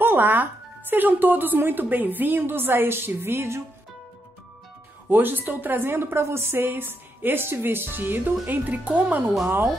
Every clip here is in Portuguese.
Olá, sejam todos muito bem-vindos a este vídeo. Hoje estou trazendo para vocês este vestido em tricô manual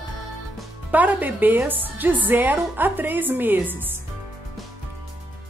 para bebês de 0 a 3 meses.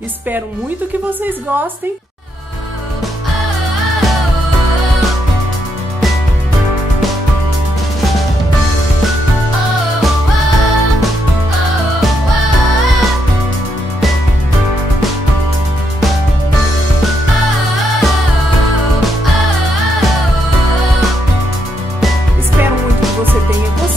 Espero muito que vocês gostem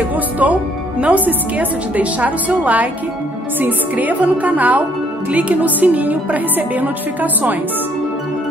você gostou, não se esqueça de deixar o seu like, se inscreva no canal, clique no sininho para receber notificações.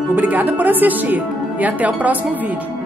Obrigada por assistir e até o próximo vídeo.